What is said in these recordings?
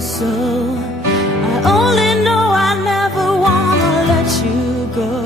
so. I only know I never wanna let you go.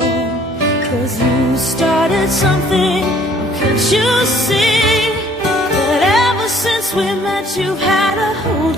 Cause you started something, can't you see? That ever since we met you've had a hold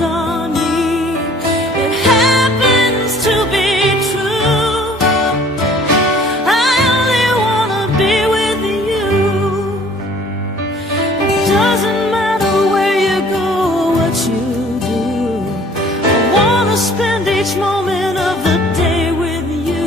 each moment of the day with you.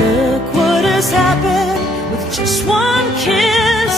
Look what has happened with just one kiss.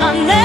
I never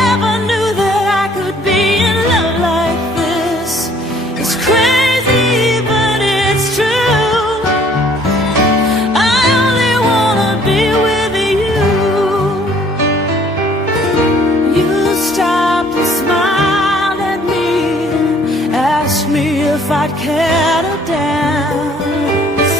if I'd care to dance.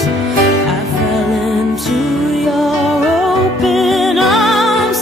I fell into your open arms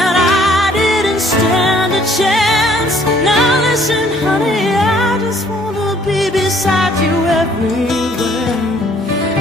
And I didn't stand a chance. Now listen honey, I just wanna be beside you everywhere.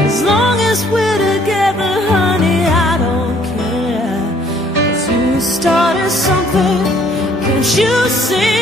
As long as we're together honey, I don't care. Cause you started something, can't you see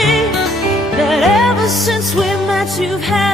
That ever since we met you've had